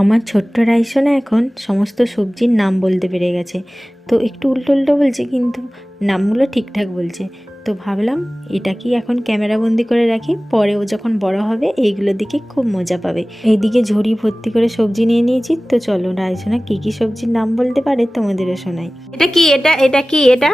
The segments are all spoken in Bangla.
আমার ছোট্ট রাইসো না এখন সমস্ত সবজির নাম বলতে পেরে গেছে। তো একটু উল্টো উল্টো বলছে কিন্তু নামগুলো ঠিকঠাক বলছে। তো ভাবলাম এটা কি এখন ক্যামেরা বন্দি করে রাখি পরে ও যখন বড় হবে এইগুলোর দিকে খুব মজা পাবে। এইদিকে ঝুড়ি ভর্তি করে সবজি নিয়ে নিয়েছি তো চলো রাইসোনা কী কী সবজির নাম বলতে পারে তোমাদেরও শোনাই। এটা কি? এটা এটা কি? এটা?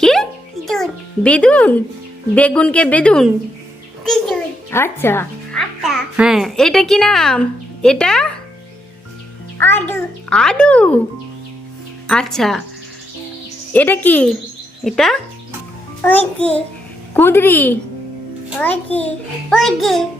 কি? বিদুন। বেদুন। বেগুনকে বেদুন আচ্ছা। হ্যাঁ এটা কি নাম? এটা? আলু আচ্ছা। এটা কি? এটা? কুঁদরি।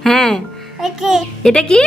হ্যাঁ। এটা কি?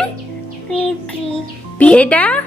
পিপি পি- এটা?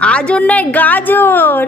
আজর নয় গাজর।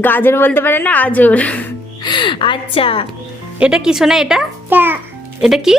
গাজর বলতে পারে না আজর। আচ্ছা। এটা কি শোনা এটা? এটা কি?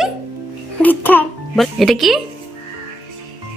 এটা কি?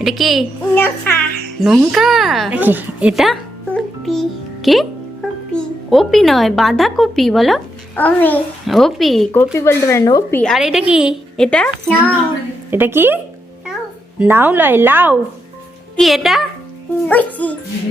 এটা কি? লঙ্কা এটা কি? এটা? কি? ওপি নয় বাঁধাকপি বলো। ওমে ওপি কপি বলতে পারেন ওপি। আর এটা কি? এটা? এটা কি? নাও। লয় লাউ। কি এটা?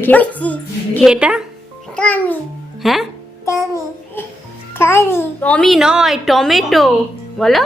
কি? এটা? হ্যাঁ? টমি। নয় টমেটো। বলো।